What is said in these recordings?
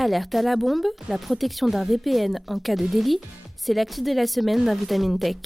Alerte à la bombe, la protection d'un VPN en cas de délit, c'est l'actu de la semaine d'un Vitamine Tech.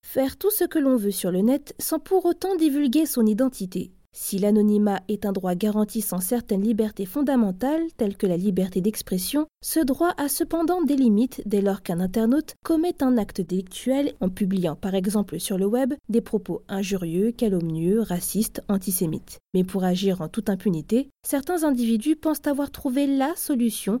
Faire tout ce que l'on veut sur le net sans pour autant divulguer son identité. Si l'anonymat est un droit garantissant certaines libertés fondamentales, telles que la liberté d'expression, ce droit a cependant des limites dès lors qu'un internaute commet un acte délictuel en publiant par exemple sur le web des propos injurieux, calomnieux, racistes, antisémites. Mais pour agir en toute impunité, certains individus pensent avoir trouvé la solution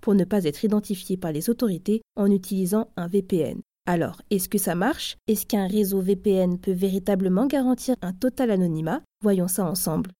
pour ne pas être identifiés par les autorités en utilisant un VPN. Alors, est-ce que ça marche? Est-ce qu'un réseau VPN peut véritablement garantir un total anonymat? Voyons ça ensemble.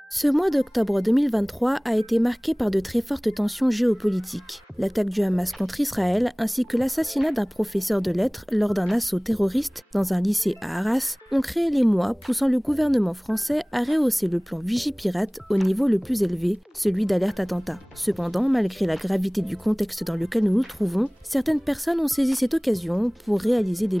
Ce mois d'octobre 2023 a été marqué par de très fortes tensions géopolitiques. L'attaque du Hamas contre Israël ainsi que l'assassinat d'un professeur de lettres lors d'un assaut terroriste dans un lycée à Arras ont créé les mois poussant le gouvernement français à rehausser le plan Vigipirate au niveau le plus élevé, celui d'alerte attentat. Cependant, malgré la gravité du contexte dans lequel nous nous trouvons, certaines personnes ont saisi cette occasion pour réaliser des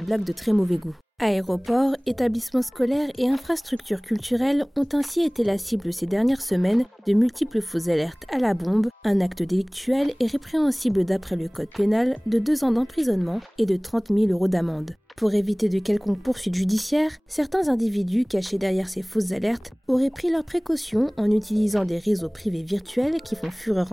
blagues de très mauvais goût. Aéroports, établissements scolaires et infrastructures culturelles ont ainsi été la cible ces dernières semaines de multiples fausses alertes à la bombe, un acte délictuel et répréhensible d'après le code pénal de deux ans d'emprisonnement et de 30 000 euros d'amende. Pour éviter de quelconque poursuite judiciaire, certains individus cachés derrière ces fausses alertes auraient pris leurs précautions en utilisant des réseaux privés virtuels qui font fureur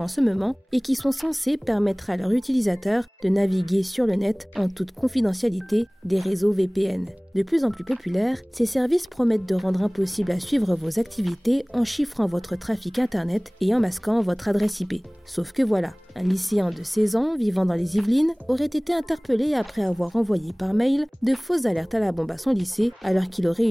en ce moment et qui sont censés permettre à leurs utilisateurs de naviguer sur le net en toute confidentialité des réseaux VPN. De plus en plus populaires, ces services promettent de rendre impossible à suivre vos activités en chiffrant votre trafic Internet et en masquant votre adresse IP. Sauf que voilà, un lycéen de 16 ans vivant dans les Yvelines aurait été interpellé après avoir envoyé par mail de fausses alertes à la bombe à son lycée alors qu'il aurait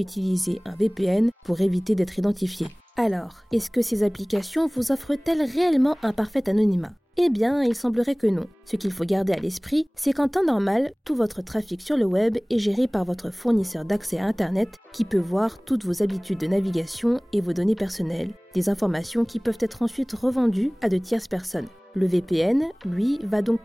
utilisé un VPN pour éviter d'être identifié. Alors, est-ce que ces applications vous offrent-elles réellement un parfait anonymat? Eh bien, il semblerait que non. Ce qu'il faut garder à l'esprit, c'est qu'en temps normal, tout votre trafic sur le web est géré par votre fournisseur d'accès à Internet qui peut voir toutes vos habitudes de navigation et vos données personnelles, des informations qui peuvent être ensuite revendues à de tierces personnes. Le VPN, lui, va donc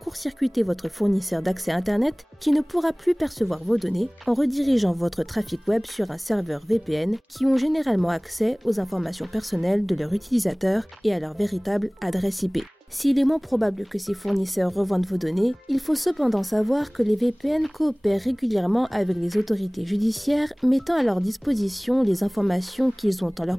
court-circuiter votre fournisseur d'accès Internet qui ne pourra plus percevoir vos données en redirigeant votre trafic web sur un serveur VPN qui ont généralement accès aux informations personnelles de leurs utilisateurs et à leur véritable adresse IP. S'il est moins probable que ces fournisseurs revendent vos données, il faut cependant savoir que les VPN coopèrent régulièrement avec les autorités judiciaires mettant à leur disposition les informations qu'ils ont en leur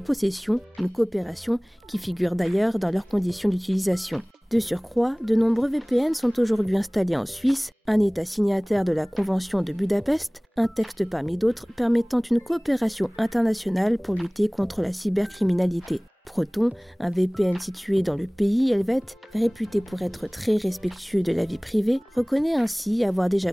possession, une coopération qui figure d'ailleurs dans leurs conditions d'utilisation. De surcroît, de nombreux VPN sont aujourd'hui installés en Suisse, un État signataire de la Convention de Budapest, un texte parmi d'autres permettant une coopération internationale pour lutter contre la cybercriminalité. Proton, un VPN situé dans le pays helvète, réputé pour être très respectueux de la vie privée, reconnaît ainsi avoir déjà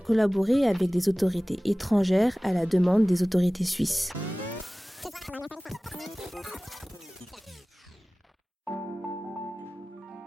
collaboré avec des autorités étrangères à la demande des autorités suisses.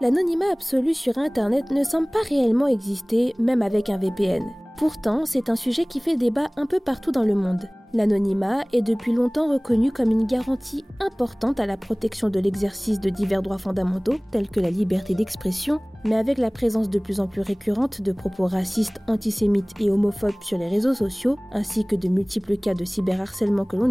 L'anonymat absolu sur Internet ne semble pas réellement exister, même avec un VPN. Pourtant, c'est un sujet qui fait débat un peu partout dans le monde. L'anonymat est depuis longtemps reconnu comme une garantie importante à la protection de l'exercice de divers droits fondamentaux, tels que la liberté d'expression, mais avec la présence de plus en plus récurrente de propos racistes, antisémites et homophobes sur les réseaux sociaux, ainsi que de multiples cas de cyberharcèlement que l'on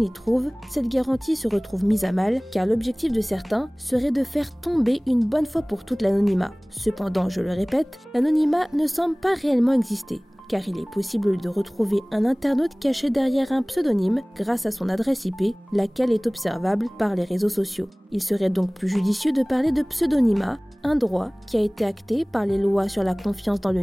y trouve, cette garantie se retrouve mise à mal, car l'objectif de certains serait de faire tomber une bonne fois pour toutes l'anonymat. Cependant, je le répète, l'anonymat ne semble pas réellement exister car il est possible de retrouver un internaute caché derrière un pseudonyme grâce à son adresse IP, laquelle est observable par les réseaux sociaux. Il serait donc plus judicieux de parler de pseudonymat, un droit qui a été acté par les lois sur la confiance dans le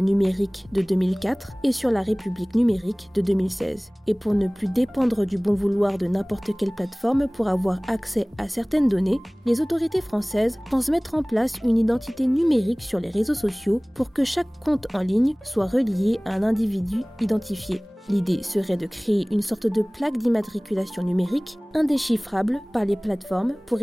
numérique de 2004 et sur la République numérique de 2016. Et pour ne plus dépendre du bon vouloir de n'importe quelle plateforme pour avoir accès à certaines données, les autorités françaises pensent mettre en place une identité numérique sur les réseaux sociaux pour que chaque compte en ligne soit relié à un individu identifié. L'idée serait de créer une sorte de plaque d'immatriculation numérique indéchiffrable par les plateformes pour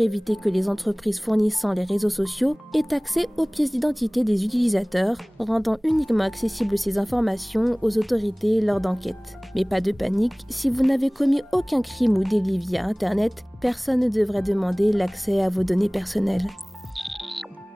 éviter que les entreprises fournissant les réseaux sociaux aient accès aux pièces d'identité des utilisateurs, rendant uniquement accessibles ces informations aux autorités lors d'enquêtes. Mais pas de panique, si vous n'avez commis aucun crime ou délit via Internet, personne ne devrait demander l'accès à vos données personnelles.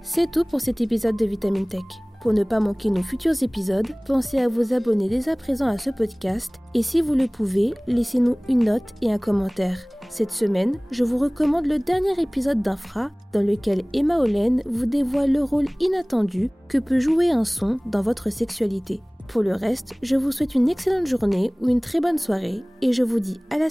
C'est tout pour cet épisode de Vitamine Tech. Pour ne pas manquer nos futurs épisodes, pensez à vous abonner dès à présent à ce podcast et si vous le pouvez, laissez-nous une note et un commentaire. Cette semaine, je vous recommande le dernier épisode d'Infra dans lequel Emma Olen vous dévoile le rôle inattendu que peut jouer un son dans votre sexualité. Pour le reste, je vous souhaite une excellente journée ou une très bonne soirée et je vous dis à la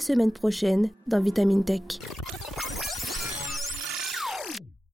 semaine prochaine dans Vitamine Tech.